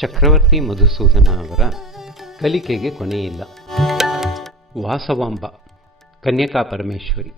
ಚಕ್ರವರ್ತಿ ಮಧುಸೂದನ ಅವರ ಕಲಿಕೆಗೆ ಕೊನೆಯಿಲ್ಲ. ವಾಸವಾಂಬ, ಕನ್ಯಕಾ ಪರಮೇಶ್ವರಿ.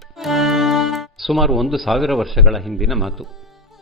ಸುಮಾರು ಒಂದು ಸಾವಿರ ವರ್ಷಗಳ ಹಿಂದಿನ ಮಾತು.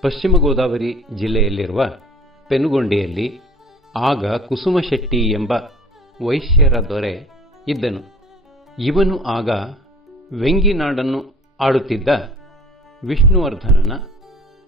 ಪಶ್ಚಿಮ ಗೋದಾವರಿ ಜಿಲ್ಲೆಯಲ್ಲಿರುವ ಪೆನುಗೊಂಡಿಯಲ್ಲಿ ಆಗ ಕುಸುಮ ಶೆಟ್ಟಿ ಎಂಬ ವೈಶ್ಯರ ದೊರೆ ಇದ್ದನು. ಇವನು ಆಗ ವೆಂಗಿನಾಡನ್ನು ಆಡುತ್ತಿದ್ದ ವಿಷ್ಣುವರ್ಧನನ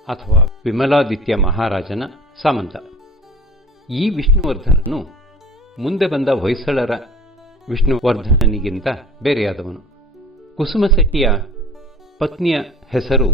ಅಥವಾ ವಿಮಲಾದಿತ್ಯ ಮಹಾರಾಜನ ಸಾಮಂತ. ಈ ವಿಷ್ಣುವರ್ಧನನು ಮುಂದೆ ಬಂದ ಹೊಯ್ಸಳರ ವಿಷ್ಣುವರ್ಧನನಿಗಿಂತ ಬೇರೆಯಾದವನು. ಕುಸುಮಶೆಟ್ಟಿಯ ಪತ್ನಿಯ ಹೆಸರು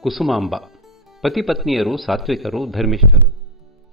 ಕುಸುಮಾಂಬ. ಪತಿಪತ್ನಿಯರು ಸಾತ್ವಿಕರು, ಧರ್ಮಿಷ್ಠರು.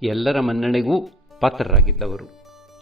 ಎಲ್ಲರ ಮನ್ನಣೆಗೂ ಪಾತ್ರರಾಗಿದ್ದವರು.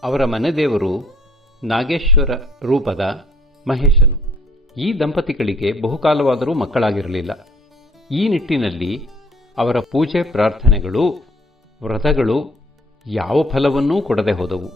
ಅವರ ಮನೆದೇವರು ನಾಗೇಶ್ವರ ರೂಪದ ಮಹೇಶನು. ಈ ದಂಪತಿಗಳಿಗೆ ಬಹುಕಾಲವಾದರೂ ಮಕ್ಕಳಾಗಿರಲಿಲ್ಲ. ಈ ನಿಟ್ಟಿನಲ್ಲಿ ಅವರ ಪೂಜೆ ಪ್ರಾರ್ಥನೆಗಳು, ವ್ರತಗಳು ಯಾವ ಫಲವನ್ನೂ ಕೊಡದೆ ಹೋದವು.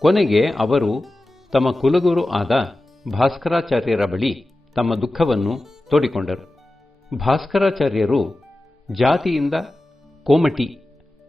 ಕೊನೆಗೆ ಅವರು ತಮ್ಮ ಕುಲಗುರು ಆದ ಭಾಸ್ಕರಾಚಾರ್ಯರ ಬಳಿ ತಮ್ಮ ದುಃಖವನ್ನು ತೋಡಿಕೊಂಡರು. ಭಾಸ್ಕರಾಚಾರ್ಯರು ಜಾತಿಯಿಂದ ಕೋಮಟಿ,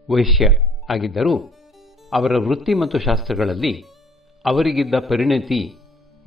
ವೈಶ್ಯ ಆಗಿದ್ದರೂ ಅವರ ವೃತ್ತಿ ಮತ್ತು ಶಾಸ್ತ್ರಗಳಲ್ಲಿ ಅವರಿಗಿದ್ದ ಪರಿಣತಿ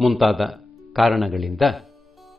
ಮುಂತಾದ ಕಾರಣಗಳಿಂದ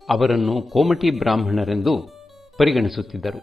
ಅವರನ್ನು ಕೋಮಟಿ ಬ್ರಾಹ್ಮಣರೆಂದು ಪರಿಗಣಿಸುತ್ತಿದ್ದರು.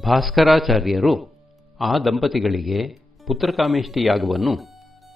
ಭಾಸ್ಕರಾಚಾರ್ಯರು ಆ ದಂಪತಿಗಳಿಗೆ ಪುತ್ರಕಾಮೇಷ್ಟಿ ಯಾಗವನ್ನು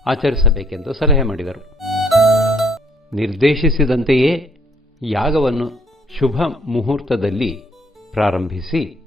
ಆಚರಿಸಬೇಕೆಂದು ಸಲಹೆ ಮಾಡಿದರು. ನಿರ್ದೇಶಿಸಿದಂತೆಯೇ ಯಾಗವನ್ನು ಶುಭ ಮುಹೂರ್ತದಲ್ಲಿ ಪ್ರಾರಂಭಿಸಿ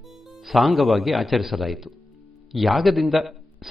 ಸಾಂಗವಾಗಿ ಆಚರಿಸಲಾಯಿತು. ಯಾಗದಿಂದ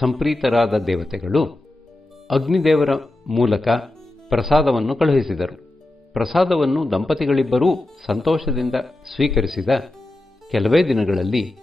ಸಂಪ್ರೀತರಾದ ದೇವತೆಗಳು ಅಗ್ನಿದೇವರ ಮೂಲಕ ಪ್ರಸಾದವನ್ನು ಕಳುಹಿಸಿದರು. ಪ್ರಸಾದವನ್ನು ದಂಪತಿಗಳಿಬ್ಬರೂ ಸಂತೋಷದಿಂದ ಸ್ವೀಕರಿಸಿದ ಕೆಲವೇ ದಿನಗಳಲ್ಲಿ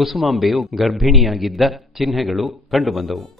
ಕುಸುಮಾಂಬೆಯು ಗರ್ಭಿಣಿಯಾಗಿದ್ದ ಚಿಹ್ನೆಗಳು ಕಂಡುಬಂದವು.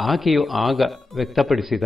ಆಕೆಯು ಆಗ ವ್ಯಕ್ತಪಡಿಸಿದ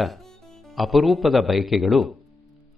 ಅಪರೂಪದ ಬಯಕೆಗಳು,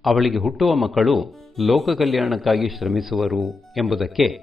ಅವಳಿಗೆ ಹುಟ್ಟುವ ಮಕ್ಕಳು ಲೋಕ ಕಲ್ಯಾಣಕ್ಕಾಗಿ ಶ್ರಮಿಸುವರು ಎಂಬುದಕ್ಕೆ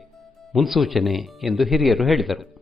ಮುನ್ಸೂಚನೆ ಎಂದು ಹಿರಿಯರು ಹೇಳಿದರು.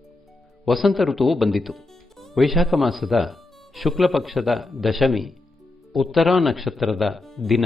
ವಸಂತ ಋತುವು ಬಂದಿತು. ವೈಶಾಖ ಮಾಸದ ಶುಕ್ಲಪಕ್ಷದ ದಶಮಿ, ಉತ್ತರಾ ನಕ್ಷತ್ರದ ದಿನ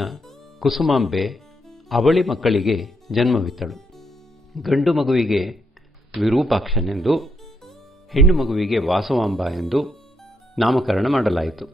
ಕುಸುಮಾಂಬೆ ಅವಳಿ ಮಕ್ಕಳಿಗೆ ಜನ್ಮವಿತ್ತಳು. ಗಂಡು ಮಗುವಿಗೆ ವಿರೂಪಾಕ್ಷನೆಂದು, ಹೆಣ್ಣು ಮಗುವಿಗೆ ವಾಸವಾಂಬ ಎಂದು ನಾಮಕರಣ ಮಾಡಲಾಯಿತು.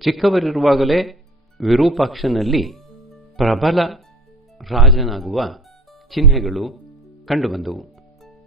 ಚಿಕ್ಕವರಿರುವಾಗಲೇ ವಿರೂಪಾಕ್ಷನಲ್ಲಿ ಪ್ರಬಲ ರಾಜನಾಗುವ ಚಿಹ್ನೆಗಳು ಕಂಡುಬಂದವು.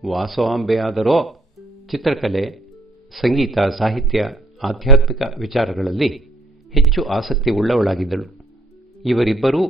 ವಾಸವಾಂಬೆಯಾದರೋ ಚಿತ್ರಕಲೆ, ಸಂಗೀತ, ಸಾಹಿತ್ಯ, ಆಧ್ಯಾತ್ಮಿಕ ವಿಚಾರಗಳಲ್ಲಿ ಹೆಚ್ಚು ಆಸಕ್ತಿ ಉಳ್ಳವಳಾಗಿದ್ದಳು. ಇವರಿಬ್ಬರೂ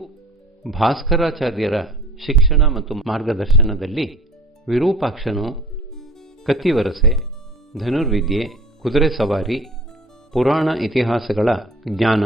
ಭಾಸ್ಕರಾಚಾರ್ಯರ ಶಿಕ್ಷಣ ಮತ್ತು ಮಾರ್ಗದರ್ಶನದಲ್ಲಿ ವಿರೂಪಾಕ್ಷನು ಕತ್ತಿವರಸೆ, ಧನುರ್ವಿದ್ಯೆ, ಕುದುರೆ ಸವಾರಿ, ಪುರಾಣ ಇತಿಹಾಸಗಳ ಜ್ಞಾನ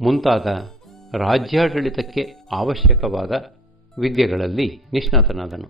ಮುಂತಾದ ರಾಜ್ಯಾಡಳಿತಕ್ಕೆ ಅವಶ್ಯಕವಾದ ವಿದ್ಯೆಗಳಲ್ಲಿ ನಿಷ್ಣಾತನಾದನು.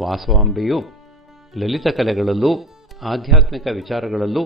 ವಾಸವಾಂಬೆಯು ಲಲಿತ ಕಲೆಗಳಲ್ಲೂ ಆಧ್ಯಾತ್ಮಿಕ ವಿಚಾರಗಳಲ್ಲೂ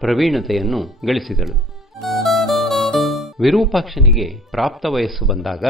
ಪ್ರವೀಣತೆಯನ್ನು ಗಳಿಸಿದಳು. ವಿರೂಪಾಕ್ಷನಿಗೆ ಪ್ರಾಪ್ತ ವಯಸ್ಸು ಬಂದಾಗ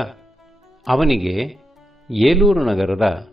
ಅವನಿಗೆ ಏಲೂರು ನಗರದ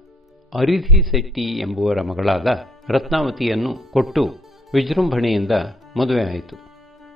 ಅರಿಧಿ ಶೆಟ್ಟಿ ಎಂಬುವರ ಮಗಳಾದ ರತ್ನಾವತಿಯನ್ನು ಕೊಟ್ಟು ವಿಜೃಂಭಣೆಯಿಂದ ಮದುವೆಯಾಯಿತು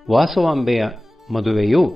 ವಾಸವಾಂಬೆಯ ಮದುವೆಯೂ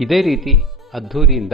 ಇದೇ ರೀತಿ ಅದ್ಧೂರಿಯಿಂದ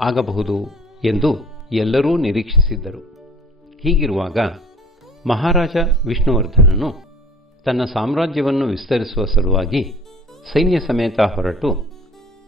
ಆಗಬಹುದು ಎಂದು ಎಲ್ಲರೂ ನಿರೀಕ್ಷಿಸಿದ್ದರು. ಹೀಗಿರುವಾಗ ಮಹಾರಾಜ ವಿಷ್ಣುವರ್ಧನನು ತನ್ನ ಸಾಮ್ರಾಜ್ಯವನ್ನು ವಿಸ್ತರಿಸುವ ಸಲುವಾಗಿ ಸೈನ್ಯ ಸಮೇತ ಹೊರಟು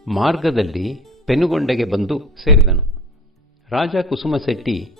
ಮಾರ್ಗದಲ್ಲಿ ಪೆನುಗೊಂಡೆಗೆ ಬಂದು ಸೇರಿದನು. ರಾಜ ಕುಸುಮಶೆಟ್ಟಿ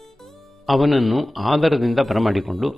ಅವನನ್ನು ಆದರದಿಂದ ಬರಮಾಡಿಕೊಂಡು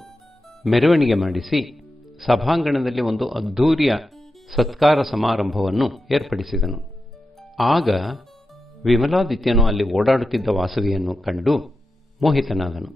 ಮೆರವಣಿಗೆ ಮಾಡಿಸಿ ಸಭಾಂಗಣದಲ್ಲಿ ಒಂದು ಅದ್ಧೂರಿಯ ಸತ್ಕಾರ ಸಮಾರಂಭವನ್ನು ಏರ್ಪಡಿಸಿದನು. ಆಗ ವಿಮಲಾದಿತ್ಯನು ಅಲ್ಲಿ ಓಡಾಡುತ್ತಿದ್ದ ವಾಸವಿಯನ್ನು ಕಂಡು ಮೋಹಿತನಾದನು.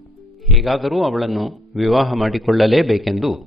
ಹೇಗಾದರೂ ಅವಳನ್ನು ವಿವಾಹ ಮಾಡಿಕೊಳ್ಳಲೇಬೇಕೆಂದು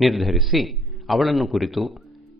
ನಿರ್ಧರಿಸಿ ಅವಳನ್ನು ಕುರಿತು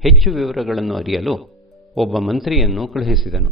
ಹೆಚ್ಚು ವಿವರಗಳನ್ನು ಅರಿಯಲು ಒಬ್ಬ ಮಂತ್ರಿಯನ್ನು ಕಳುಹಿಸಿದನು.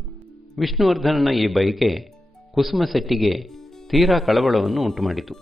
ವಿಷ್ಣುವರ್ಧನನ ಈ ಬಯಕೆ ಕುಸುಮಶೆಟ್ಟಿಗೆ ತೀರಾ ಕಳವಳವನ್ನು ಉಂಟುಮಾಡಿತು.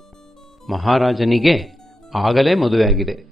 ಮಹಾರಾಜನಿಗೆ ಆಗಲೇ ಮದುವೆಯಾಗಿದೆ.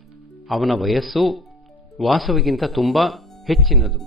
ಅವನ ವಯಸ್ಸು ವಾಸವಿಗಿಂತ ತುಂಬ ಹೆಚ್ಚಿನದು.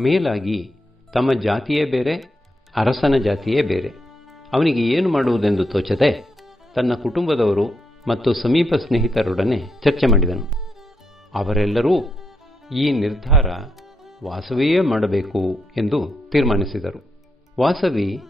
ಮೇಲಾಗಿ ತಮ್ಮ ಜಾತಿಯೇ ಬೇರೆ, ಅರಸನ ಜಾತಿಯೇ ಬೇರೆ. ಅವನಿಗೆ ಏನು ಮಾಡುವುದೆಂದು ತೋಚದೆ ತನ್ನ ಕುಟುಂಬದವರು ಮತ್ತು ಸಮೀಪ ಸ್ನೇಹಿತರೊಡನೆ ಚರ್ಚೆ ಮಾಡಿದನು. ಅವರೆಲ್ಲರೂ ಈ ನಿರ್ಧಾರ ವಾಸವಿಯೇ ಮಾಡಬೇಕು ಎಂದು ತೀರ್ಮಾನಿಸಿದರು. ವಾಸವಿ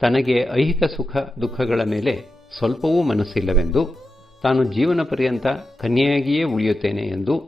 ತನಗೆ ಐಹಿಕ ಸುಖ ದುಃಖಗಳ ಮೇಲೆ ಸ್ವಲ್ಪವೂ ಮನಸ್ಸಿಲ್ಲವೆಂದು ತಾನು ಜೀವನ ಪರ್ಯಂತ ಕನ್ಯೆಯಾಗಿಯೇ ಉಳಿಯುತ್ತೇನೆ ಎಂದು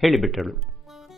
ಹೇಳಿಬಿಟ್ಟಳು.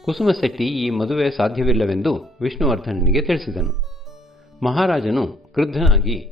ಕುಸುಮ ಶೆಟ್ಟಿ ಈ ಮದುವೆ ಸಾಧ್ಯವಿಲ್ಲವೆಂದು ವಿಷ್ಣುವರ್ಧನನಿಗೆ ತಿಳಿಸಿದನು. ಮಹಾರಾಜನು ಕ್ರುದ್ಧನಾಗಿ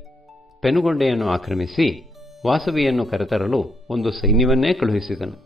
ಪೆನುಗೊಂಡೆಯನ್ನು ಆಕ್ರಮಿಸಿ ವಾಸವಿಯನ್ನು ಕರೆತರಲು ಒಂದು ಸೈನ್ಯವನ್ನೇ ಕಳುಹಿಸಿದನು.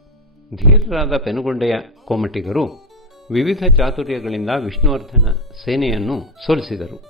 ಧೀರರಾದ ಪೆನುಗೊಂಡೆಯ ಕೋಮಟಿಗರು ವಿವಿಧ ಚಾತುರ್ಯಗಳಿಂದ ವಿಷ್ಣುವರ್ಧನ ಸೇನೆಯನ್ನು ಸೋಲಿಸಿದರು.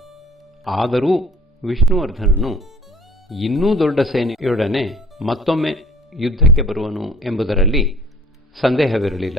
ಆದರೂ ವಿಷ್ಣುವರ್ಧನನು ಇನ್ನೂ ದೊಡ್ಡ ಸೇನೆಯೊಡನೆ ಮತ್ತೊಮ್ಮೆ ಯುದ್ಧಕ್ಕೆ ಬರುವನು ಎಂಬುದರಲ್ಲಿ ಸಂದೇಹವಿರಲಿಲ್ಲ.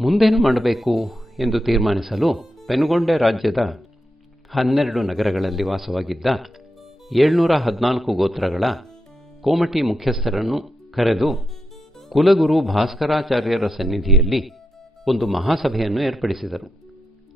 ಮುಂದೇನು ಮಾಡಬೇಕು ಎಂದು ತೀರ್ಮಾನಿಸಲು ಪೆನುಗೊಂಡೆ ರಾಜ್ಯದ ಹನ್ನೆರಡು ನಗರಗಳಲ್ಲಿ ವಾಸವಾಗಿದ್ದ ಏಳ್ನೂರ ಹದಿನಾಲ್ಕು ಗೋತ್ರಗಳ ಕೋಮಟಿ ಮುಖ್ಯಸ್ಥರನ್ನು ಕರೆದು ಕುಲಗುರು ಭಾಸ್ಕರಾಚಾರ್ಯರ ಸನ್ನಿಧಿಯಲ್ಲಿ ಒಂದು ಮಹಾಸಭೆಯನ್ನು ಏರ್ಪಡಿಸಿದರು.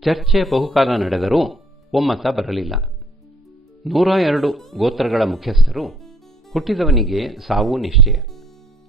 ಚರ್ಚೆ ಬಹುಕಾಲ ನಡೆದರೂ ಒಮ್ಮತ ಬರಲಿಲ್ಲ. ನೂರ ಎರಡು ಗೋತ್ರಗಳ ಮುಖ್ಯಸ್ಥರು, ಹುಟ್ಟಿದವನಿಗೆ ಸಾವು ನಿಶ್ಚಯ.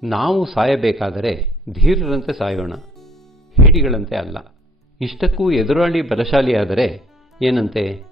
ನಾವು ಸಾಯಬೇಕಾದರೆ ಧೀರರಂತೆ ಸಾಯೋಣ, ಹೇಡಿಗಳಂತೆ ಅಲ್ಲ. ಇಷ್ಟಕ್ಕೂ ಎದುರಾಳಿ ಬಲಶಾಲಿಯಾದರೆ ಏನಂತೆ?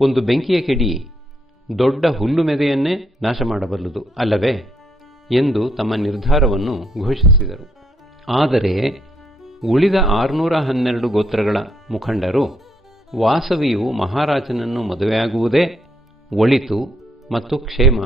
ಒಂದು ಬೆಂಕಿಯ ಕಿಡಿ ದೊಡ್ಡ ಹುಲ್ಲು ಮೆದೆಯನ್ನೇ ನಾಶ ಮಾಡಬಲ್ಲದು ಅಲ್ಲವೇ? ಎಂದು ತಮ್ಮ ನಿರ್ಧಾರವನ್ನು ಘೋಷಿಸಿದರು. ಆದರೆ ಉಳಿದ ಆರುನೂರ ಹನ್ನೆರಡು ಗೋತ್ರಗಳ ಮುಖಂಡರು ವಾಸವಿಯು ಮಹಾರಾಜನನ್ನು ಮದುವೆಯಾಗುವುದೇ ಒಳಿತು ಮತ್ತು ಕ್ಷೇಮ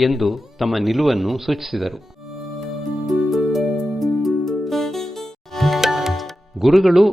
ಎಂದು ತಮ್ಮ ನಿಲುವನ್ನು ಸೂಚಿಸಿದರು. ಗುರುಗಳು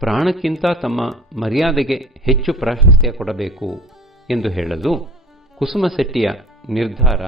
ಪ್ರಾಣಕ್ಕಿಂತ ತಮ್ಮ ಮರ್ಯಾದೆಗೆ ಹೆಚ್ಚು ಪ್ರಾಶಸ್ತ್ಯ ಕೊಡಬೇಕು ಎಂದು ಹೇಳಲು ಕುಸುಮಶೆಟ್ಟಿಯ ನಿರ್ಧಾರ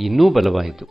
ಇನ್ನೂ ಬಲವಾಯಿತು.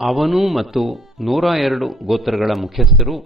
ಅವನು ಮತ್ತು ನೂರ ಎರಡು ಗೋತ್ರಗಳ ಮುಖ್ಯಸ್ಥರು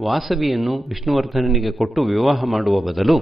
ವಾಸವಿಯನ್ನು ವಿಷ್ಣುವರ್ಧನನಿಗೆ ಕೊಟ್ಟು ವಿವಾಹ ಮಾಡುವ ಬದಲು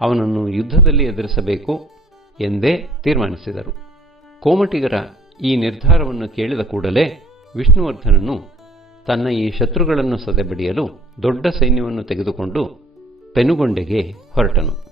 ಅವನನ್ನು ಯುದ್ಧದಲ್ಲಿ ಎದುರಿಸಬೇಕು ಎಂದೇ ತೀರ್ಮಾನಿಸಿದರು. ಕೋಮಟಿಗರ ಈ ನಿರ್ಧಾರವನ್ನು ಕೇಳಿದ ಕೂಡಲೇ ವಿಷ್ಣುವರ್ಧನನು ತನ್ನ ಈ ಶತ್ರುಗಳನ್ನು ಸದೆಬಡಿಯಲು ದೊಡ್ಡ ಸೈನ್ಯವನ್ನು ತೆಗೆದುಕೊಂಡು ಪೆನುಗೊಂಡೆಗೆ ಹೊರಟನು.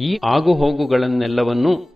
ಈ ಆಗುಹೋಗುಗಳನ್ನೆಲ್ಲವನ್ನೂ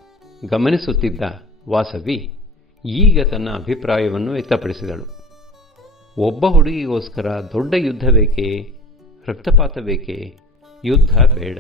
ಗಮನಿಸುತ್ತಿದ್ದ ವಾಸವಿ ಈಗ ತನ್ನ ಅಭಿಪ್ರಾಯವನ್ನು ವ್ಯಕ್ತಪಡಿಸಿದಳು. ಒಬ್ಬ ಹುಡುಗಿಗೋಸ್ಕರ ದೊಡ್ಡ ಯುದ್ಧ ಬೇಕೇ ರಕ್ತಪಾತ ಬೇಕೇ ಯುದ್ಧ ಬೇಡ.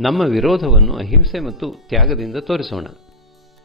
ನಮ್ಮ ವಿರೋಧವನ್ನು ಅಹಿಂಸೆ ಮತ್ತು ತ್ಯಾಗದಿಂದ ತೋರಿಸೋಣ.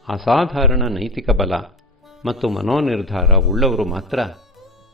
ಅಸಾಧಾರಣ ನೈತಿಕ ಬಲ ಮತ್ತು ಮನೋನಿರ್ಧಾರ ಉಳ್ಳವರು ಮಾತ್ರ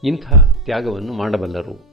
ಇಂಥ ತ್ಯಾಗವನ್ನು ಮಾಡಬಲ್ಲರು.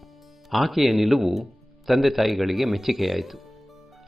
ಆಕೆಯ ನಿಲುವು ತಂದೆ ತಾಯಿಗಳಿಗೆ ಮೆಚ್ಚುಗೆಯಾಯಿತು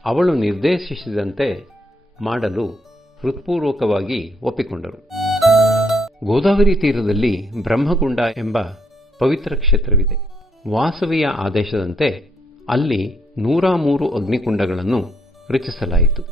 ಅವಳು ನಿರ್ದೇಶಿಸಿದಂತೆ ಮಾಡಲು ಹೃತ್ಪೂರ್ವಕವಾಗಿ ಒಪ್ಪಿಕೊಂಡರು. ಗೋದಾವರಿ ತೀರದಲ್ಲಿ ಬ್ರಹ್ಮಕುಂಡ ಎಂಬ ಪವಿತ್ರ ಕ್ಷೇತ್ರವಿದೆ. ವಾಸವಿಯ ಆದೇಶದಂತೆ ಅಲ್ಲಿ ನೂರ ಮೂರು ಅಗ್ನಿಕುಂಡಗಳನ್ನು ರಚಿಸಲಾಯಿತು.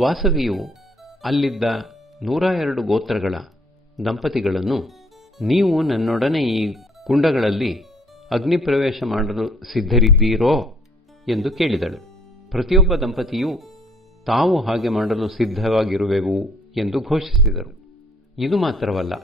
ವಾಸವಿಯು ಅಲ್ಲಿದ್ದ ನೂರ ಎರಡು ಗೋತ್ರಗಳ ದಂಪತಿಗಳನ್ನು, ನೀವು ನನ್ನೊಡನೆ ಈ ಕುಂಡಗಳಲ್ಲಿ ಅಗ್ನಿ ಪ್ರವೇಶ ಮಾಡಲು ಸಿದ್ಧರಿದ್ದೀರೋ? ಎಂದು ಕೇಳಿದಳು. ಪ್ರತಿಯೊಬ್ಬ ದಂಪತಿಯೂ, ತಾವು ಹಾಗೆ ಮಾಡಲು ಸಿದ್ಧವಾಗಿರುವೆವು ಎಂದು ಘೋಷಿಸಿದರು. ಇದು ಮಾತ್ರವಲ್ಲ,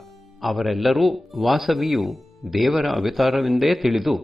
ಅವರೆಲ್ಲರೂ ವಾಸವಿಯು ದೇವರ ಅವತಾರವೆಂದೇ ತಿಳಿದು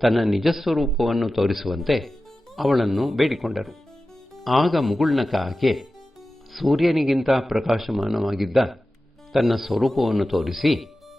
ತನ್ನ ನಿಜಸ್ವರೂಪವನ್ನು ತೋರಿಸುವಂತೆ ಅವಳನ್ನು ಬೇಡಿಕೊಂಡರು. ಆಗ ಮುಗುಳ್ನಕ ಆಕೆ ಸೂರ್ಯನಿಗಿಂತ ಪ್ರಕಾಶಮಾನವಾಗಿದ್ದ ತನ್ನ ಸ್ವರೂಪವನ್ನು ತೋರಿಸಿ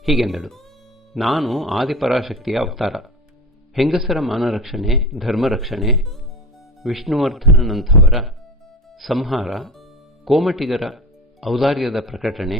ಹೀಗೆಂದಳು. ನಾನು ಆದಿಪರಾಶಕ್ತಿಯ ಅವತಾರ. ಹೆಂಗಸರ ಮಾನರಕ್ಷಣೆ, ಧರ್ಮರಕ್ಷಣೆ, ವಿಷ್ಣುವರ್ಧನನಂಥವರ ಸಂಹಾರ, ಕೋಮಟಿಗರ ಔದಾರ್ಯದ ಪ್ರಕಟಣೆ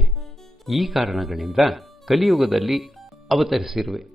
ಈ ಕಾರಣಗಳಿಂದ ಕಲಿಯುಗದಲ್ಲಿ ಅವತರಿಸಿರುವೆ.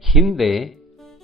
ಹಿಂದೆ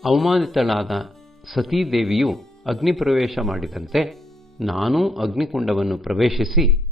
ಅವಮಾನಿತಳಾದ ಸತೀದೇವಿಯು ಅಗ್ನಿಪ್ರವೇಶ ಮಾಡಿದಂತೆ ನಾನೂ ಅಗ್ನಿಕುಂಡವನ್ನು ಪ್ರವೇಶಿಸಿ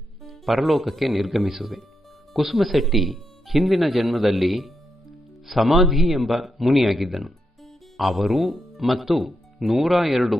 ಪರಲೋಕಕ್ಕೆ ನಿರ್ಗಮಿಸುವೆ. ಕುಸುಮಶೆಟ್ಟಿ ಹಿಂದಿನ ಜನ್ಮದಲ್ಲಿ ಸಮಾಧಿ ಎಂಬ ಮುನಿಯಾಗಿದ್ದನು. ಅವರು ಮತ್ತು ನೂರ ಎರಡು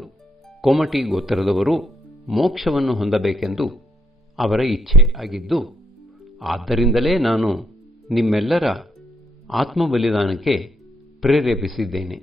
ಕೋಮಟಿ ಗೋತ್ರದವರು ಮೋಕ್ಷವನ್ನು ಹೊಂದಬೇಕೆಂದು ಅವರ ಇಚ್ಛೆ ಆಗಿದ್ದು, ಆದ್ದರಿಂದಲೇ ನಾನು ನಿಮ್ಮೆಲ್ಲರ ಆತ್ಮಬಲಿದಾನಕ್ಕೆ ಪ್ರೇರೇಪಿಸಿದ್ದೇನೆ.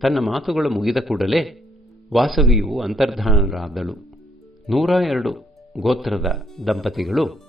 ತನ್ನ ಮಾತುಗಳು ಮುಗಿದ ಕೂಡಲೇ ವಾಸವಿಯು ಅಂತರ್ಧಾನರಾದಳು. ನೂರ ಎರಡು ಗೋತ್ರದ ದಂಪತಿಗಳು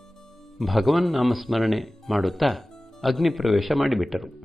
ಭಗವನ್ ನಾಮಸ್ಮರಣೆ ಮಾಡುತ್ತಾ ಅಗ್ನಿ ಪ್ರವೇಶ ಮಾಡಿಬಿಟ್ಟರು.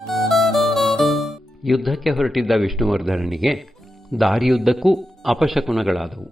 ಯುದ್ಧಕ್ಕೆ ಹೊರಟಿದ್ದ ವಿಷ್ಣುವರ್ಧನನಿಗೆ ದಾರಿಯುದ್ದಕ್ಕೂ ಅಪಶಕುನಗಳಾದವು.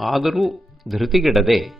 ಆದರೂ ಧೃತಿಗೆಡದೆ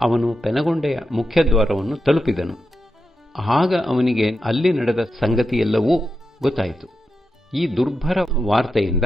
ಅವನು ಪೆನಗೊಂಡೆಯ ಮುಖ್ಯದ್ವಾರವನ್ನು ತಲುಪಿದನು. ಆಗ ಅವನಿಗೆ ಅಲ್ಲಿ ನಡೆದ ಸಂಗತಿಯೆಲ್ಲವೂ ಗೊತ್ತಾಯಿತು. ಈ ದುರ್ಭರ ವಾರ್ತೆಯಿಂದ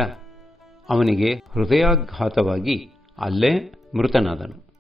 ಅವನಿಗೆ ಹೃದಯಾಘಾತವಾಗಿ ಅಲ್ಲೇ ಮೃತನಾದನು.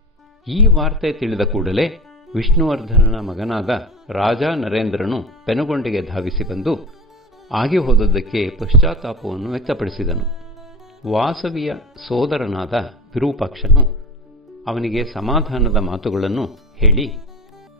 ಈ ವಾರ್ತೆ ತಿಳಿದ ಕೂಡಲೇ ವಿಷ್ಣುವರ್ಧನನ ಮಗನಾದ ರಾಜ ನರೇಂದ್ರನು ಪೆನುಗೊಂಡೆಗೆ ಧಾವಿಸಿ ಬಂದು ಆಗಿ ಹೋದದ್ದಕ್ಕೆ ಪಶ್ಚಾತ್ತಾಪವನ್ನು ವ್ಯಕ್ತಪಡಿಸಿದನು. ವಾಸವಿಯ ಸೋದರನಾದ ವಿರೂಪಾಕ್ಷನು ಅವನಿಗೆ ಸಮಾಧಾನದ ಮಾತುಗಳನ್ನು ಹೇಳಿ,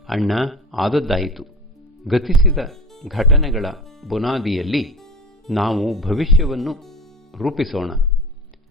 ಅಣ್ಣ, ಆದದ್ದಾಯಿತು. ಗತಿಸಿದ ಘಟನೆಗಳ ಬುನಾದಿಯಲ್ಲಿ ನಾವು ಭವಿಷ್ಯವನ್ನು ರೂಪಿಸೋಣ.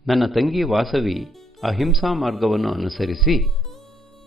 ನನ್ನ ತಂಗಿ ವಾಸವಿ ಅಹಿಂಸಾ ಮಾರ್ಗವನ್ನು ಅನುಸರಿಸಿ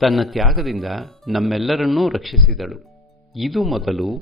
ತನ್ನ ತ್ಯಾಗದಿಂದ ನಮ್ಮೆಲ್ಲರನ್ನೂ ರಕ್ಷಿಸಿದಳು. ಇದು ಮೊದಲು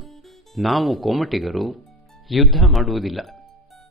ನಾವು ಕೋಮಟಿಗರು ಯುದ್ಧ ಮಾಡುವುದಿಲ್ಲ,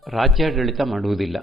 ರಾಜ್ಯಾಡಳಿತ ಮಾಡುವುದಿಲ್ಲ.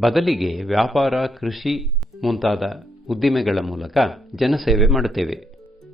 ಬದಲಿಗೆ ವ್ಯಾಪಾರ, ಕೃಷಿ ಮುಂತಾದ ಉದ್ದಿಮೆಗಳ ಮೂಲಕ ಜನಸೇವೆ ಮಾಡುತ್ತೇವೆ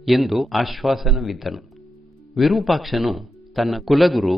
ಎಂದು ಆಶ್ವಾಸನವಿದ್ದನು. ವಿರೂಪಾಕ್ಷನು ತನ್ನ ಕುಲಗುರು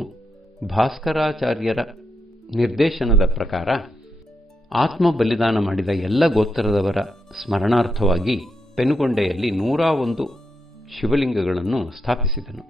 ಭಾಸ್ಕರಾಚಾರ್ಯರ ನಿರ್ದೇಶನದ ಪ್ರಕಾರ ಆತ್ಮ ಬಲಿದಾನ ಮಾಡಿದ ಎಲ್ಲ ಗೋತ್ರದವರ ಸ್ಮರಣಾರ್ಥವಾಗಿ ಪೆನುಗೊಂಡೆಯಲ್ಲಿ ನೂರ ಒಂದು ಶಿವಲಿಂಗಗಳನ್ನು ಸ್ಥಾಪಿಸಿದನು.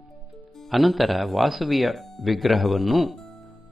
ಅನಂತರ ವಾಸವಿಯ ವಿಗ್ರಹವನ್ನು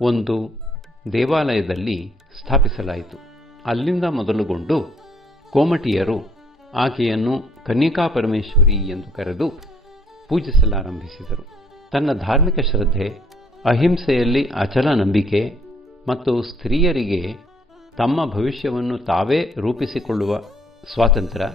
ಒಂದು ದೇವಾಲಯದಲ್ಲಿ ಸ್ಥಾಪಿಸಲಾಯಿತು. ಅಲ್ಲಿಂದ ಮೊದಲುಗೊಂಡು ಕೋಮಟಿಯರು ಆಕೆಯನ್ನು ಕನ್ನಿಕಾ ಪರಮೇಶ್ವರಿ ಎಂದು ಕರೆದು ಪೂಜಿಸಲಾರಂಭಿಸಿದರು. ತನ್ನ ಧಾರ್ಮಿಕ ಶ್ರದ್ಧೆ, ಅಹಿಂಸೆಯಲ್ಲಿ ಅಚಲ ನಂಬಿಕೆ ಮತ್ತು ಸ್ತ್ರೀಯರಿಗೆ ತಮ್ಮ ಭವಿಷ್ಯವನ್ನು ತಾವೇ ರೂಪಿಸಿಕೊಳ್ಳುವ ಸ್ವಾತಂತ್ರ್ಯ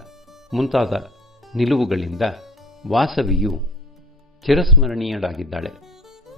ಮುಂತಾದ ನಿಲುವುಗಳಿಂದ ವಾಸವಿಯು ಚಿರಸ್ಮರಣೀಯಳಾಗಿದ್ದಾಳೆ.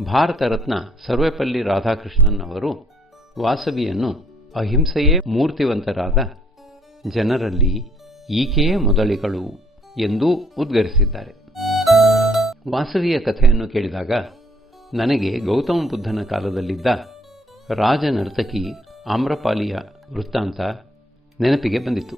ಭಾರತ ರತ್ನ ಸರ್ವೇಪಲ್ಲಿ ರಾಧಾಕೃಷ್ಣನ್ ಅವರು ವಾಸವಿಯನ್ನು ಅಹಿಂಸೆಯೇ ಮೂರ್ತಿವಂತರಾದ ಜನರಲ್ಲಿ ಈಕೆಯೇ ಮೊದಲಿಗಳು ಎಂದೂ ಉದ್ಗರಿಸಿದ್ದಾರೆ. ವಾಸವಿಯ ಕಥೆಯನ್ನು ಕೇಳಿದಾಗ ನನಗೆ ಗೌತಮ ಬುದ್ಧನ ಕಾಲದಲ್ಲಿದ್ದ ರಾಜನರ್ತಕಿ ಆಮ್ರಪಾಲಿಯ ವೃತ್ತಾಂತ ನೆನಪಿಗೆ ಬಂದಿತು.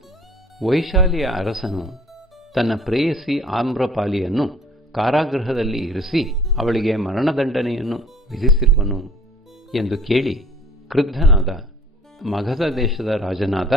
ವೈಶಾಲಿಯ ಅರಸನು ತನ್ನ ಪ್ರೇಯಸಿ ಆಮ್ರಪಾಲಿಯನ್ನು ಕಾರಾಗೃಹದಲ್ಲಿ ಇರಿಸಿ ಅವಳಿಗೆ ಮರಣದಂಡನೆಯನ್ನು ವಿಧಿಸಿರುವನು ಎಂದು ಕೇಳಿ ಕ್ರುದ್ಧನಾದ ಮಗಧ ದೇಶದ ರಾಜನಾದ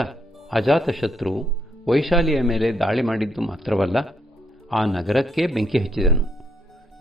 ಅಜಾತಶತ್ರು ವೈಶಾಲಿಯ ಮೇಲೆ ದಾಳಿ ಮಾಡಿದ್ದು ಮಾತ್ರವಲ್ಲ, ಆ ನಗರಕ್ಕೆ ಬೆಂಕಿ ಹಚ್ಚಿದನು.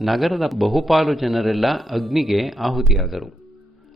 ನಗರದ ಬಹುಪಾಲು ಜನರೆಲ್ಲ ಅಗ್ನಿಗೆ ಆಹುತಿಯಾದರು.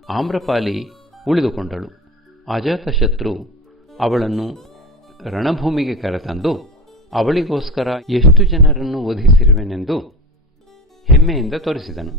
ಆಮ್ರಪಾಲಿ ಉಳಿದುಕೊಂಡಳು. ಅಜಾತಶತ್ರು ಅವಳನ್ನು ರಣಭೂಮಿಗೆ ಕರೆತಂದು, ಅವಳಿಗೋಸ್ಕರ ಎಷ್ಟು ಜನರನ್ನು ವಧಿಸಿರುವೆನೆಂದು ಹೆಮ್ಮೆಯಿಂದ ತೋರಿಸಿದನು.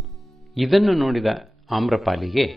ಇದನ್ನು ನೋಡಿದ ಆಮ್ರಪಾಲಿಗೆ,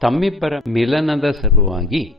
ತಮ್ಮಿಬ್ಬರ ಮಿಲನದ ಸಲುವಾಗಿ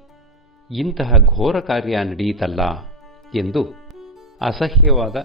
ಇಂತಹ ಘೋರ ಕಾರ್ಯ ನಡೆಯಿತಲ್ಲ ಎಂದು ಅಸಹ್ಯವಾದ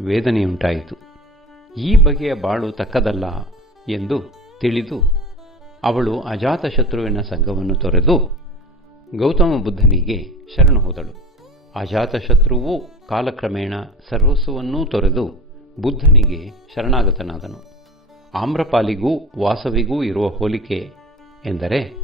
ವೇದನೆಯುಂಟಾಯಿತು. ಈ ಬಗೆಯ ಬಾಳು ತಕ್ಕದಲ್ಲ ಎಂದು ತಿಳಿದು ಅವಳು ಅಜಾತಶತ್ರುವಿನ ಸಂಘವನ್ನು ತೊರೆದು ಗೌತಮ ಬುದ್ಧನಿಗೆ ಶರಣು ಹೋದಳು. ಅಜಾತಶತ್ರುವು ಕಾಲಕ್ರಮೇಣ ಸರ್ವಸ್ವವನ್ನೂ ತೊರೆದು ಬುದ್ಧನಿಗೆ ಶರಣಾಗತನಾದನು. ಆಮ್ರಪಾಲಿಗೂ ವಾಸವಿಗೂ ಇರುವ ಹೋಲಿಕೆ ಎಂದರೆ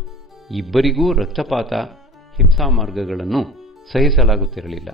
ಇಬ್ಬರಿಗೂ ರಕ್ತಪಾತ ಹಿಂಸಾ ಮಾರ್ಗಗಳನ್ನು ಸಹಿಸಲಾಗುತ್ತಿರಲಿಲ್ಲ.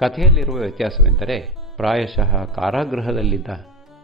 ಕಥೆಯಲ್ಲಿರುವ ವ್ಯತ್ಯಾಸವೆಂದರೆ ಪ್ರಾಯಶಃ ಕಾರಾಗೃಹದಲ್ಲಿದ್ದ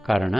ಕಾರಣ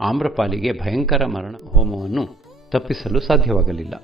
ಆಮ್ರಪಾಲಿಗೆ ಭಯಂಕರ ಮರಣ ಹೋಮವನ್ನು ತಪ್ಪಿಸಲು ಸಾಧ್ಯವಾಗಲಿಲ್ಲ.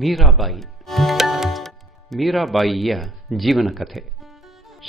ಮೀರಾಬಾಯಿ. ಮೀರಾಬಾಯಿಯ ಜೀವನ ಕಥೆ.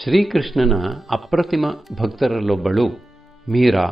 ಶ್ರೀಕೃಷ್ಣನ ಅಪ್ರತಿಮ ಭಕ್ತರಲ್ಲೊಬ್ಬಳು ಮೀರಾ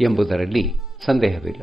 ಎಂಬುದರಲ್ಲಿ ಸಂದೇಹವಿಲ್ಲ.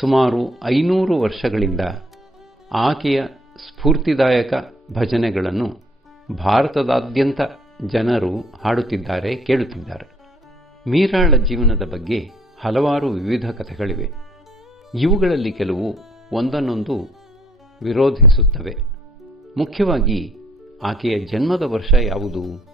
ಸುಮಾರು ಐನೂರು ವರ್ಷಗಳಿಂದ ಆಕೆಯ ಸ್ಫೂರ್ತಿದಾಯಕ ಭಜನೆಗಳನ್ನು ಭಾರತದಾದ್ಯಂತ ಜನರು ಹಾಡುತ್ತಿದ್ದಾರೆ, ಕೇಳುತ್ತಿದ್ದಾರೆ. ಮೀರಾಳ ಜೀವನದ ಬಗ್ಗೆ ಹಲವಾರು ವಿವಿಧ ಕಥೆಗಳಿವೆ. ಇವುಗಳಲ್ಲಿ ಕೆಲವು ಒಂದನ್ನೊಂದು ವಿರೋಧಿಸುತ್ತವೆ. ಮುಖ್ಯವಾಗಿ ಆಕೆಯ ಜನ್ಮದ ವರ್ಷ ಯಾವುದು?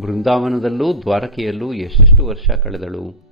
ಬೃಂದಾವನದಲ್ಲೂ ದ್ವಾರಕೆಯಲ್ಲೂ ಎಷ್ಟೆಷ್ಟು ವರ್ಷ ಕಳೆದಳು?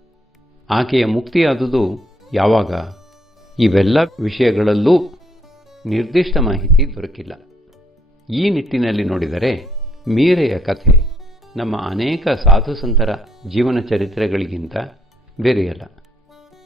ಆಕೆಯ ಮುಕ್ತಿಯಾದುದು ಯಾವಾಗ? ಇವೆಲ್ಲ ವಿಷಯಗಳಲ್ಲೂ ನಿರ್ದಿಷ್ಟ ಮಾಹಿತಿ ದೊರಕಿಲ್ಲ. ಈ ನಿಟ್ಟಿನಲ್ಲಿ ನೋಡಿದರೆ ಮೀರೆಯ ಕಥೆ ನಮ್ಮ ಅನೇಕ ಸಾಧುಸಂತರ ಜೀವನ ಚರಿತ್ರೆಗಳಿಗಿಂತ ಬೇರೆಯಲ್ಲ.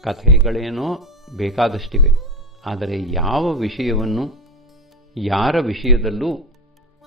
ಕಥೆಗಳೇನೋ ಬೇಕಾದಷ್ಟಿವೆ. ಆದರೆ ಯಾವ ವಿಷಯವನ್ನು, ಯಾರ ವಿಷಯದಲ್ಲೂ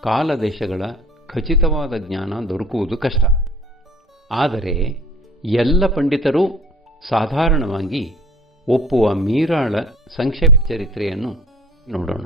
ಕಾಲದೇಶಗಳ ಖಚಿತವಾದ ಜ್ಞಾನ ದೊರಕುವುದು ಕಷ್ಟ. ಆದರೆ ಎಲ್ಲ ಪಂಡಿತರೂ ಸಾಧಾರಣವಾಗಿ ಒಪ್ಪುವ ಮೀರಾಳ ಸಂಕ್ಷೇಪ ಚರಿತ್ರೆಯನ್ನು ನೋಡೋಣ.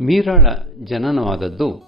ಮೀರಾಳ ಜನನವಾದದ್ದು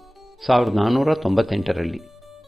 ಸಾವಿರದ ನಾನ್ನೂರ ತೊಂಬತ್ತೆಂಟರಲ್ಲಿ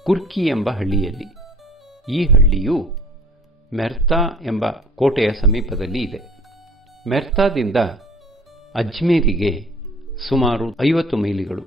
ಕುರ್ಕಿ ಎಂಬ ಹಳ್ಳಿಯಲ್ಲಿ. ಈ ಹಳ್ಳಿಯು ಮೆರ್ತಾ ಎಂಬ ಕೋಟೆಯ ಸಮೀಪದಲ್ಲಿ ಇದೆ. ಮೆರ್ತಾದಿಂದ ಅಜ್ಮೇರಿಗೆ ಸುಮಾರು ಐವತ್ತು ಮೈಲಿಗಳು.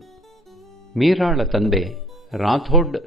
ಮೀರಾಳ ತಂದೆ ರಾಥೋಡ್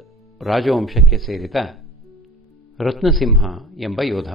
ರಾಜವಂಶಕ್ಕೆ ಸೇರಿದ ರತ್ನಸಿಂಹ ಎಂಬ ಯೋಧ.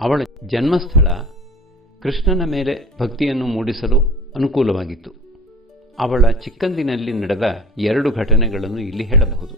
ಅವಳ ಜನ್ಮಸ್ಥಳ ಕೃಷ್ಣನ ಮೇಲೆ ಭಕ್ತಿಯನ್ನು ಮೂಡಿಸಲು ಅನುಕೂಲವಾಗಿತ್ತು. ಅವಳ ಚಿಕ್ಕಂದಿನಲ್ಲಿ ನಡೆದ ಎರಡು ಘಟನೆಗಳನ್ನು ಇಲ್ಲಿ ಹೇಳಬಹುದು.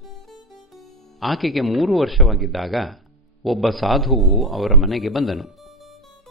ಆಕೆಗೆ ಮೂರು ವರ್ಷವಾಗಿದ್ದಾಗ ಒಬ್ಬ ಸಾಧುವು ಅವರ ಮನೆಗೆ ಬಂದನು.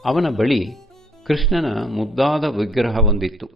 ಅವನ ಬಳಿ ಕೃಷ್ಣನ ಮುದ್ದಾದ ವಿಗ್ರಹವೊಂದಿತ್ತು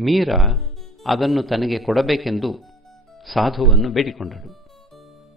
ಮೀರಾ ಅದನ್ನು ತನಗೆ ಕೊಡಬೇಕೆಂದು ಸಾಧುವನ್ನು ಬೇಡಿಕೊಂಡಳು.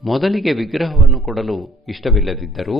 ಮೊದಲಿಗೆ ವಿಗ್ರಹವನ್ನು ಕೊಡಲು ಇಷ್ಟವಿಲ್ಲದಿದ್ದರೂ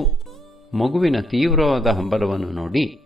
ಮಗುವಿನ ತೀವ್ರವಾದ ಹಂಬಲವನ್ನು ನೋಡಿ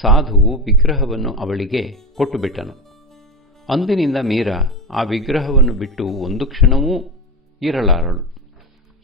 ಸಾಧುವು ವಿಗ್ರಹವನ್ನು ಅವಳಿಗೆ ಕೊಟ್ಟುಬಿಟ್ಟನು. ಅಂದಿನಿಂದ ಮೀರಾ ಆ ವಿಗ್ರಹವನ್ನು ಬಿಟ್ಟು ಒಂದು ಕ್ಷಣವೂ ಇರಲಾರಳು.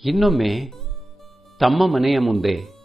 ಇನ್ನೊಮ್ಮೆ ತಮ್ಮ ಮನೆಯ ಮುಂದೆ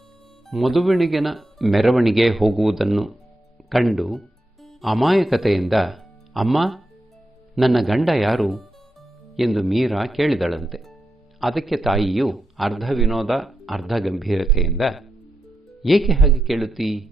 ಮದುವೆಣಿಗೆನ ಮೆರವಣಿಗೆ ಹೋಗುವುದನ್ನು ಕಂಡು ಅಮಾಯಕತೆಯಿಂದ, ಅಮ್ಮ, ನನ್ನ ಗಂಡ ಯಾರು? ಎಂದು ಮೀರಾ ಕೇಳಿದಳಂತೆ. ಅದಕ್ಕೆ ತಾಯಿಯು ಅರ್ಧ ವಿನೋದ, ಅರ್ಧ ಗಂಭೀರತೆಯಿಂದ, ಏಕೆ ಹಾಗೆ ಕೇಳುತ್ತೀ?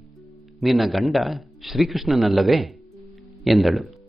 ನಿನ್ನ ಗಂಡ ಶ್ರೀಕೃಷ್ಣನಲ್ಲವೇ? ಎಂದಳು.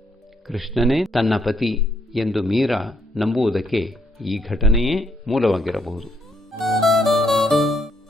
ಕೃಷ್ಣನೇ ತನ್ನ ಪತಿ ಎಂದು ಮೀರಾ ನಂಬುವುದಕ್ಕೆ ಈ ಘಟನೆಯೇ ಮೂಲವಾಗಿರಬಹುದು.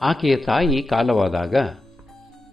ಆಕೆಯ ತಾಯಿ ಕಾಲವಾದಾಗ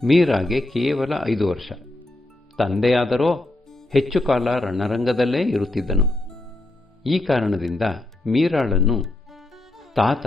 ಮೀರಾಗೆ ಕೇವಲ ಐದು ವರ್ಷ. ತಂದೆಯಾದರೋ ಹೆಚ್ಚು ಕಾಲ ರಣರಂಗದಲ್ಲೇ ಇರುತ್ತಿದ್ದನು. ಈ ಕಾರಣದಿಂದ ಮೀರಾಳನ್ನು ತಾತ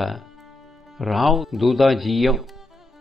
ರಾವ್ ದೂದಾಜಿಯ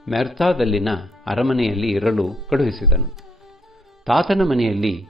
ಮೆರ್ತಾದಲ್ಲಿನ ಅರಮನೆಯಲ್ಲಿ ಇರಲು ಕಳುಹಿಸಿದನು. ತಾತನ ಮನೆಯಲ್ಲಿ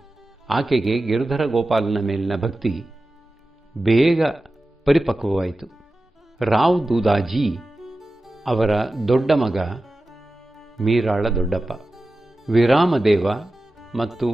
ಆಕೆಗೆ ಗಿರಿಧರ ಗೋಪಾಲನ ಮೇಲಿನ ಭಕ್ತಿ ಬೇಗ ಪರಿಪಕ್ವವಾಯಿತು. ರಾವ್ ದೂದಾಜಿ ಅವರ ದೊಡ್ಡ ಮಗ ಮೀರಾಳ ದೊಡ್ಡಪ್ಪ. ವಿರಾಮದೇವ ಮತ್ತು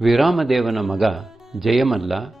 ವಿರಾಮದೇವನ ಮಗ ಜಯಮಲ್ಲ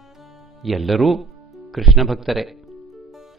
ಎಲ್ಲರೂ ಕೃಷ್ಣ ಭಕ್ತರೇ.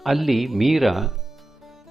ಅಲ್ಲಿ ಮೀರಾ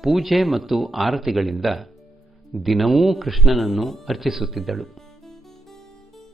ಪೂಜೆ ಮತ್ತು ಆರತಿಗಳಿಂದ ದಿನವೂ ಕೃಷ್ಣನನ್ನು ಅರ್ಚಿಸುತ್ತಿದ್ದಳು.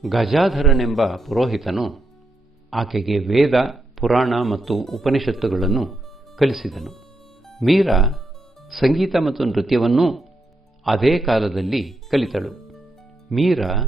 ಗಜಾಧರನೆಂಬ ಪುರೋಹಿತನು ಆಕೆಗೆ ವೇದ, ಪುರಾಣ ಮತ್ತು ಉಪನಿಷತ್ತುಗಳನ್ನು ಕಲಿಸಿದನು. ಮೀರಾ ಸಂಗೀತ ಮತ್ತು ನೃತ್ಯವನ್ನು ಅದೇ ಕಾಲದಲ್ಲಿ ಕಲಿತಳು. ಮೀರಾ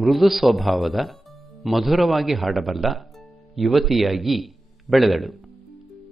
ಮೃದು ಸ್ವಭಾವದ, ಮಧುರವಾಗಿ ಹಾಡಬಲ್ಲ ಯುವತಿಯಾಗಿ ಬೆಳೆದಳು.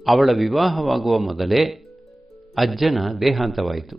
ಅವಳ ವಿವಾಹವಾಗುವ ಮೊದಲೇ ಅಜ್ಜನ ದೇಹಾಂತವಾಯಿತು.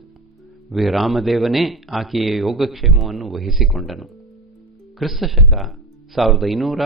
ವಿರಾಮದೇವನೇ ಆಕೆಯ ಯೋಗಕ್ಷೇಮವನ್ನು ವಹಿಸಿಕೊಂಡನು. ಕ್ರಿಸ್ತಶಕ ಸಾವಿರದ ಐನೂರ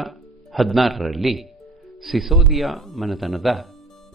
ಹದಿನಾರರಲ್ಲಿ ಸಿಸೋದಿಯಾ ಮನೆತನದ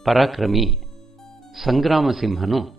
ಪರಾಕ್ರಮಿ ಸಂಗ್ರಾಮ ಸಿಂಹನು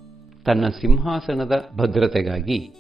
ತನ್ನ ಸಿಂಹಾಸನದ ಭದ್ರತೆಗಾಗಿ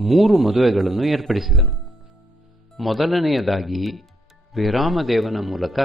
ಮೂರು ಮದುವೆಗಳನ್ನು ಏರ್ಪಡಿಸಿದನು. ಮೊದಲನೆಯದಾಗಿ ವಿರಾಮದೇವನ ಮೂಲಕ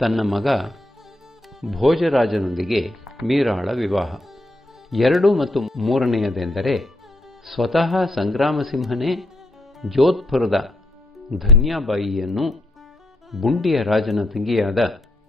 ತನ್ನ ಮಗ ಭೋಜರಾಜನೊಂದಿಗೆ ಮೀರಾಳ ವಿವಾಹ. ಎರಡು ಮತ್ತು ಮೂರನೆಯದೆಂದರೆ ಸ್ವತಃ ಸಂಗ್ರಾಮಸಿಂಹನೇ ಜೋಧ್ಪುರದ ಧನ್ಯಾಬಾಯಿಯನ್ನು ಗುಂಡಿಯ ರಾಜನ ತಂಗಿಯಾದ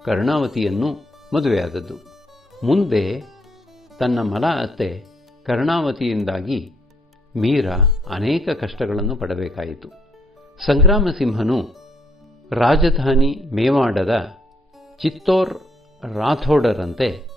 ಕರ್ಣಾವತಿಯನ್ನು ಮದುವೆಯಾದದ್ದು. ಮುಂದೆ ತನ್ನ ಮಲ ಅತ್ತೆ ಕರ್ಣಾವತಿಯಿಂದಾಗಿ ಮೀರಾ ಅನೇಕ ಕಷ್ಟಗಳನ್ನು ಪಡಬೇಕಾಯಿತು. ಸಂಗ್ರಾಮಸಿಂಹನು ರಾಜಧಾನಿ ಮೇವಾಡದ ಚಿತ್ತೋರ್ ರಾಥೋಡರಂತೆ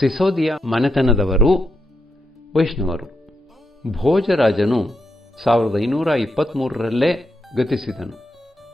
ಸಿಸೋದಿಯ ಮನೆತನದವರು ವೈಷ್ಣವರು. ಭೋಜರಾಜನು ಸಾವಿರದ ಐನೂರ ಇಪ್ಪತ್ತ್ಮೂರರಲ್ಲೇ ಗತಿಸಿದನು.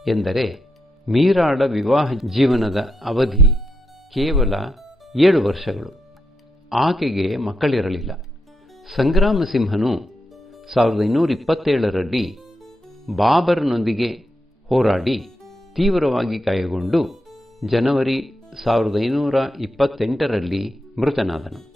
ಎಂದರೆ ಮೀರಾಳ ವಿವಾಹ ಜೀವನದ ಅವಧಿ ಕೇವಲ ಏಳು ವರ್ಷಗಳು. ಆಕೆಗೆ ಮಕ್ಕಳಿರಲಿಲ್ಲ. ಸಂಗ್ರಾಮ ಸಿಂಹನು ಸಾವಿರದ ಇನ್ನೂರ ಇಪ್ಪತ್ತೇಳರಲ್ಲಿ ಬಾಬರ್ನೊಂದಿಗೆ ಹೋರಾಡಿ ತೀವ್ರವಾಗಿ ಗಾಯಗೊಂಡು ಜನವರಿ ಸಾವಿರದ ಐನೂರ ಇಪ್ಪತ್ತೆಂಟರಲ್ಲಿ ಮೃತನಾದನು.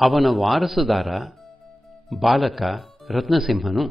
ಅವನ ವಾರಸುದಾರ ಬಾಲಕ ರತ್ನಸಿಂಹನು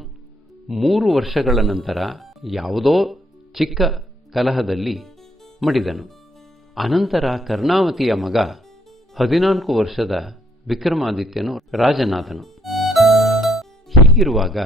ಮೂರು ವರ್ಷಗಳ ನಂತರ ಯಾವುದೋ ಚಿಕ್ಕ ಕಲಹದಲ್ಲಿ ಮಡಿದನು. ಅನಂತರ ಕರ್ಣಾವತಿಯ ಮಗ ಹದಿನಾಲ್ಕು ವರ್ಷದ ವಿಕ್ರಮಾದಿತ್ಯನು ರಾಜನಾದನು. ಹೀಗಿರುವಾಗ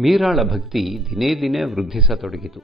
ಮೀರಾಳ ಭಕ್ತಿ ದಿನೇ ದಿನೇ ವೃದ್ಧಿಸತೊಡಗಿತು.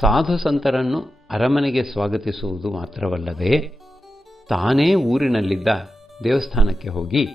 ಸಾಧು ಸಂತರನ್ನು ಅರಮನೆಗೆ ಸ್ವಾಗತಿಸುವುದು ಮಾತ್ರವಲ್ಲದೆ ತಾನೇ ಊರಿನಲ್ಲಿದ್ದ ದೇವಸ್ಥಾನಕ್ಕೆ ಹೋಗಿ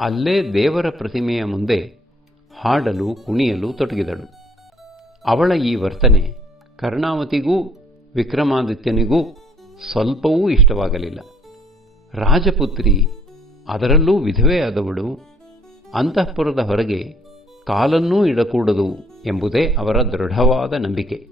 ಅಲ್ಲೇ ದೇವರ ಪ್ರತಿಮೆಯ ಮುಂದೆ ಹಾಡಲು ಕುಣಿಯಲು ತೊಡಗಿದಳು. ಅವಳ ಈ ವರ್ತನೆ ಕರ್ಣಾವತಿಗೂ ವಿಕ್ರಮಾದಿತ್ಯನಿಗೂ ಸ್ವಲ್ಪವೂ ಇಷ್ಟವಾಗಲಿಲ್ಲ. ರಾಜಪುತ್ರಿ ಅದರಲ್ಲೂ ವಿಧವೆಯಾದವಳು ಅಂತಃಪುರದ ಹೊರಗೆ ಕಾಲನ್ನೂ ಇಡಕೂಡದು ಎಂಬುದೇ ಅವರ ದೃಢವಾದ ನಂಬಿಕೆ.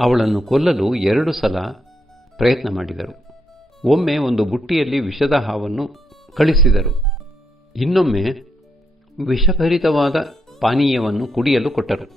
ಅವಳನ್ನು ಕೊಲ್ಲಲು ಎರಡು ಸಲ ಪ್ರಯತ್ನ ಮಾಡಿದರು. ಒಮ್ಮೆ ಒಂದು ಬುಟ್ಟಿಯಲ್ಲಿ ವಿಷದ ಹಾವನ್ನು ಕಳಿಸಿದರು. ಇನ್ನೊಮ್ಮೆ ವಿಷಭರಿತವಾದ ಪಾನೀಯವನ್ನು ಕುಡಿಯಲು ಕೊಟ್ಟರು.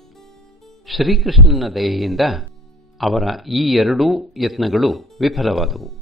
ಶ್ರೀಕೃಷ್ಣನ ದಯೆಯಿಂದ ಅವರ ಈ ಎರಡೂ ಯತ್ನಗಳು ವಿಫಲವಾದವು.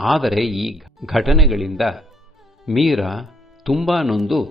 ಆದರೆ ಈ ಘಟನೆಗಳಿಂದ ಮೀರಾ ತುಂಬಾ ನೊಂದು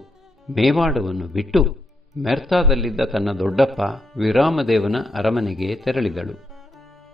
ಮೇವಾಡವನ್ನು ಬಿಟ್ಟು ಮೆರ್ತಾದಲ್ಲಿದ್ದ ತನ್ನ ದೊಡ್ಡಪ್ಪ ವಿರಾಮದೇವನ ಅರಮನೆಗೆ ತೆರಳಿದಳು.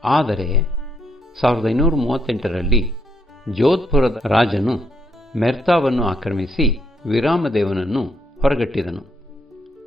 ಆದರೆ ಸಾವಿರದ ಐನೂರ ಮೂವತ್ತೆಂಟರಲ್ಲಿ ಜೋಧ್ಪುರದ ರಾಜನು ಮೆರ್ತಾವನ್ನು ಆಕ್ರಮಿಸಿ ವಿರಾಮದೇವನನ್ನು ಹೊರಗಟ್ಟಿದನು.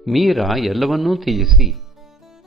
ಮೀರಾ ಎಲ್ಲವನ್ನೂ ತ್ಯಜಿಸಿ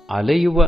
ಅಲೆಯುವ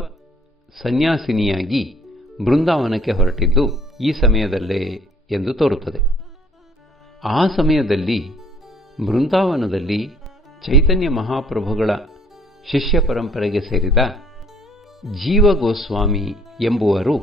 ಸನ್ಯಾಸಿನಿಯಾಗಿ ಬೃಂದಾವನಕ್ಕೆ ಹೊರಟಿದ್ದು ಈ ಸಮಯದಲ್ಲೇ ಎಂದು ತೋರುತ್ತದೆ. ಆ ಸಮಯದಲ್ಲಿ ಬೃಂದಾವನದಲ್ಲಿ ಚೈತನ್ಯ ಮಹಾಪ್ರಭುಗಳ ಶಿಷ್ಯ ಪರಂಪರೆಗೆ ಸೇರಿದ ಜೀವ ಗೋಸ್ವಾಮಿ ಎಂಬುವರು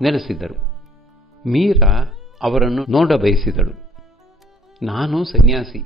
ನೆಲೆಸಿದ್ದರು ಮೀರಾ ಅವರನ್ನು ನೋಡಬಯಸಿದಳು ನಾನು ಸನ್ಯಾಸಿ,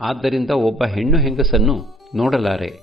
ಆದ್ದರಿಂದ ಒಬ್ಬ ಹೆಣ್ಣು ಹೆಂಗಸನ್ನು ನೋಡಲಾರೆ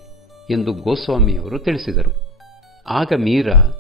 ಎಂದು ಗೋಸ್ವಾಮಿಯವರು ತಿಳಿಸಿದರು. ಆಗ ಮೀರಾ,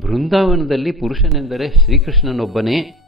ಬೃಂದಾವನದಲ್ಲಿ ಪುರುಷನೆಂದರೆ ಶ್ರೀಕೃಷ್ಣನೊಬ್ಬನೇ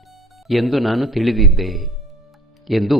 ಎಂದು ನಾನು ತಿಳಿದಿದ್ದೆ ಎಂದು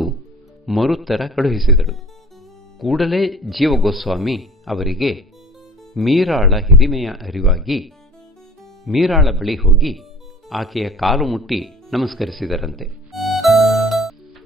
ಮರುತ್ತರ ಕಳುಹಿಸಿದಳು. ಕೂಡಲೇ ಜೀವಗೋಸ್ವಾಮಿ ಅವರಿಗೆ ಮೀರಾಳ ಹಿರಿಮೆಯ ಅರಿವಾಗಿ ಮೀರಾಳ ಬಳಿ ಹೋಗಿ ಆಕೆಯ ಕಾಲು ಮುಟ್ಟಿ ನಮಸ್ಕರಿಸಿದರಂತೆ.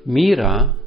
ಮೀರಾ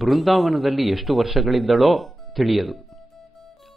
ಬೃಂದಾವನದಲ್ಲಿ ಎಷ್ಟು ವರ್ಷಗಳಿದ್ದಳೋ ತಿಳಿಯದು.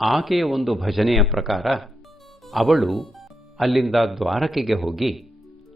ಆಕೆಯ ಒಂದು ಭಜನೆಯ ಪ್ರಕಾರ ಅವಳು ಅಲ್ಲಿಂದ ದ್ವಾರಕೆಗೆ ಹೋಗಿ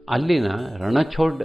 ಅಲ್ಲಿನ ರಣಛೋಡ್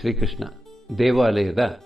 ಶ್ರೀಕೃಷ್ಣ ದೇವಾಲಯದ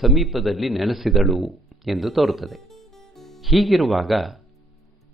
ಸಮೀಪದಲ್ಲಿ ನೆಲೆಸಿದಳು ಎಂದು ತೋರುತ್ತದೆ. ಹೀಗಿರುವಾಗ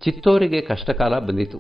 ಚಿತ್ತೋರಿಗೆ ಕಷ್ಟಕಾಲ ಬಂದಿತು.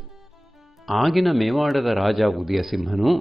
ಆಗಿನ ಮೇವಾಡದ ರಾಜ ಉದಯಸಿಂಹನು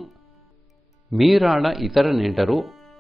ಮೀರಾಳ ಇತರ ನೆಂಟರು,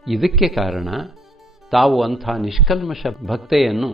ಇದಕ್ಕೆ ಕಾರಣ ತಾವು ಅಂಥ ನಿಷ್ಕಲ್ಮಶ ಭಕ್ತೆಯನ್ನು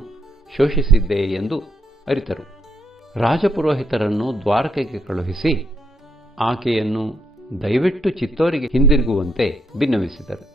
ಶೋಷಿಸಿದ್ದೆ ಎಂದು ಅರಿತರು. ರಾಜಪುರೋಹಿತರನ್ನು ದ್ವಾರಕೆಗೆ ಕಳುಹಿಸಿ ಆಕೆಯನ್ನು ದಯವಿಟ್ಟು ಚಿತ್ತೋರಿಗೆ ಹಿಂದಿರುಗುವಂತೆ ಭಿನ್ನವಿಸಿದರು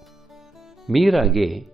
ಮೀರಾಗೆ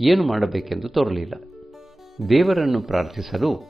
ಏನು ಮಾಡಬೇಕೆಂದು ತೋರಲಿಲ್ಲ. ದೇವರನ್ನು ಪ್ರಾರ್ಥಿಸಲು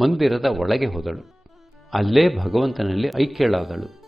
ಮಂದಿರದ ಒಳಗೆ ಹೋದಳು. ಅಲ್ಲೇ ಭಗವಂತನಲ್ಲಿ ಐಕ್ಯಳಾದಳು.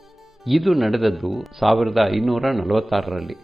ಇದು ನಡೆದದ್ದು ಸಾವಿರದ ಐನೂರ ನಲವತ್ತಾರರಲ್ಲಿ.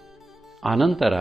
ಅನಂತರ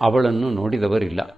ಅವಳನ್ನು ನೋಡಿದವರಿಲ್ಲ.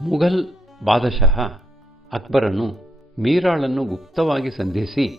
ಮುಘಲ್ ಬಾದಶಃ ಅಕ್ಬರನು ಮೀರಾಳನ್ನು ಗುಪ್ತವಾಗಿ ಸಂಧಿಸಿ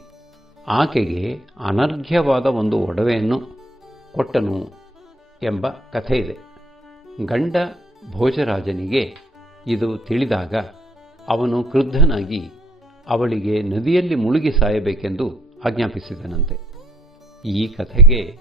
ಆಕೆಗೆ ಅನರ್ಘ್ಯವಾದ ಒಂದು ಒಡವೆಯನ್ನು ಕೊಟ್ಟನು ಎಂಬ ಕಥೆ ಇದೆ ಗಂಡ ಭೋಜರಾಜನಿಗೆ ಇದು ತಿಳಿದಾಗ ಅವನು ಕ್ರುದ್ಧನಾಗಿ ಅವಳಿಗೆ ನದಿಯಲ್ಲಿ ಮುಳುಗಿ ಸಾಯಬೇಕೆಂದು ಆಜ್ಞಾಪಿಸಿದನಂತೆ. ಈ ಕಥೆಗೆ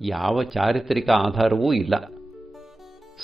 ಯಾವ ಚಾರಿತ್ರಿಕ ಆಧಾರವೂ ಇಲ್ಲ.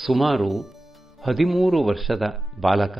ಸುಮಾರು ಹದಿಮೂರು ವರ್ಷದ ಬಾಲಕ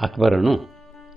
ಅಕ್ಬರನು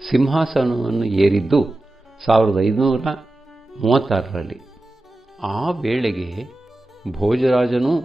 ಸಿಂಹಾಸನವನ್ನು ಏರಿದ್ದು ಸಾವಿರದ ಐನೂರ ಮೂವತ್ತಾರರಲ್ಲಿ ಆ ವೇಳೆಗೆ ಭೋಜರಾಜನೂ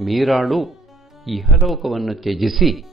ಮೀರಾಳು ಇಹಲೋಕವನ್ನು ತ್ಯಜಿಸಿ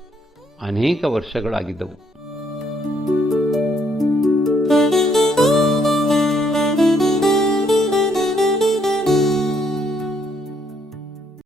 ಅನೇಕ ವರ್ಷಗಳಾಗಿದ್ದವು.